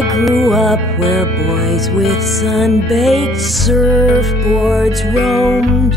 I grew up where boys with sun-baked surfboards roamed.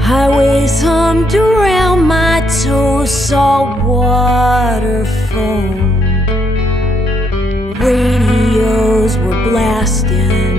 Highways hummed around my toes, salt water foamed. Radios were blasting,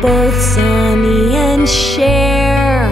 both Sonny and Cher.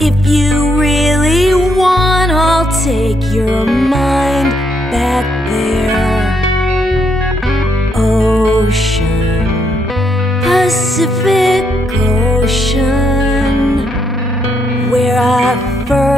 If you really want, I'll take your mind back there.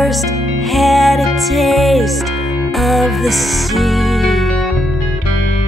First had a taste of the sea.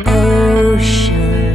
Ocean,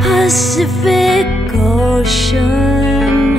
Pacific Ocean,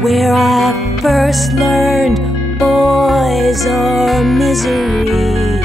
where I first learned boys are misery.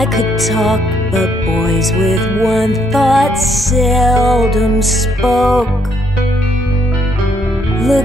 I could talk, but boys with one thought seldom spoke.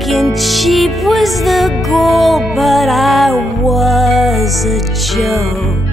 Looking cheap was the goal, but I was a joke.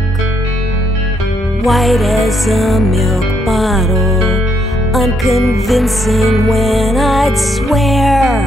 White as a milk bottle, unconvincing when I'd swear.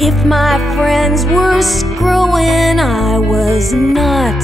If my friends were screwing, I was not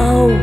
aware.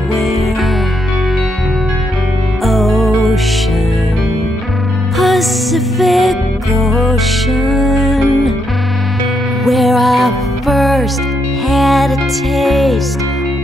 Taste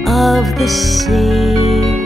of the sea.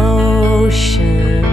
Ocean,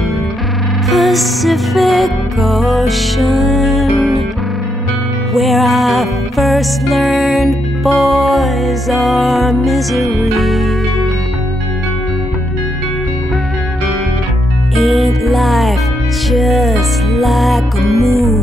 Pacific Ocean, where I first learned boys are misery. Ain't life just like a movie?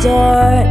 Start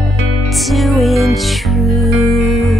to intrude,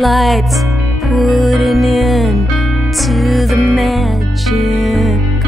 lights put an end to the magic,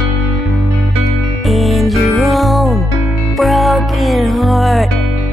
and your own broken heart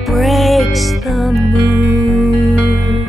breaks the mood.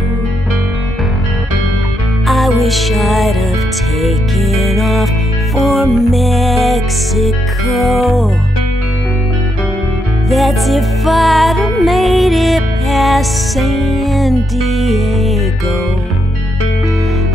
I wish I'd have taken off for Mexico. If I'd have made it past San Diego.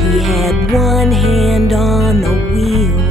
He had one hand on the wheel,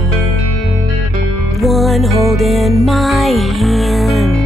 one holding my hand.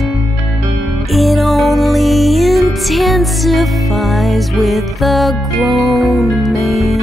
It only intensifies with a grown man.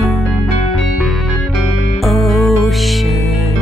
Ocean,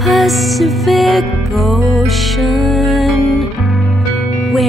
Pacific Ocean,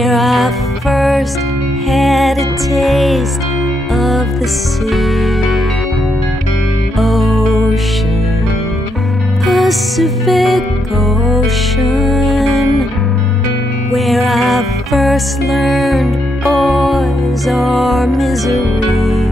where I first had a taste of the sea. Ocean, Pacific Ocean, where I first learned boys are misery.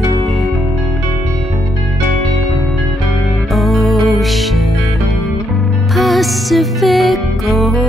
Ocean, Pacific Ocean,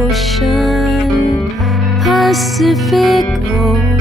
Pacific Ocean.